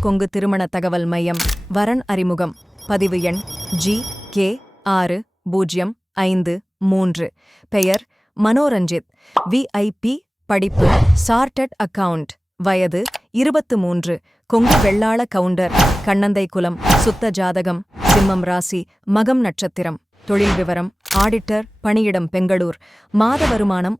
கொங்கு திருமண தகவல் மையம் வரன் அறிமுகம் பதிவு எண் ஜி கே ஆறு பூஜ்ஜியம் ஐந்து மூன்று. பெயர் மனோரஞ்சித் விஐபி படிப்பு சார்ட்டட் அக்கவுண்ட் வயது இருபத்து மூன்று கொங்கு வெள்ளாள கவுண்டர் கண்ணந்தை குலம் சுத்த ஜாதகம் சிம்மம் ராசி மகம் நட்சத்திரம். தொழில் விவரம் ஆடிட்டர் பணியிடம் பெங்களூர். மாத வருமானம்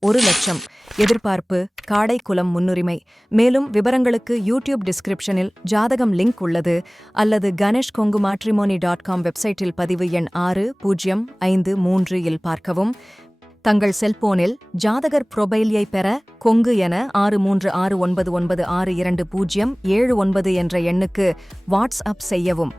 ஒரு லட்சம். எதிர்பார்ப்பு காடைக்குளம் முன்னுரிமை. மேலும் விவரங்களுக்கு யூடியூப் டிஸ்கிரிப்ஷனில் ஜாதகம் லிங்க் உள்ளது. அல்லது Ganesh Kongu matrimony dot com வெப்சைட்டில் பதிவு எண் ஆறு பூஜ்ஜியம் ஐந்து மூன்று இல் பார்க்கவும். தங்கள் செல்போனில் ஜாதகர் புரொபைலியை பெற கொங்கு என ஆறு மூன்று ஆறு ஒன்பது ஒன்பது ஆறு இரண்டு பூஜ்ஜியம் ஏழு ஒன்பது என்ற எண்ணுக்கு வாட்ஸ்அப் செய்யவும்.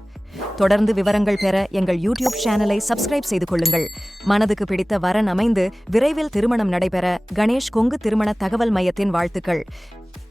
தொடர்ந்து விவரங்கள் பெற எங்கள் யூடியூப் சேனலை சப்ஸ்கிரைப் செய்து கொள்ளுங்கள். மனதுக்கு பிடித்த வரன் அமைந்து விரைவில் திருமணம் நடைபெற கணேஷ் கொங்கு திருமண தகவல் மையத்தின் வாழ்த்துக்கள்.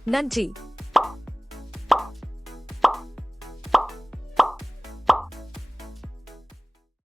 நன்றி.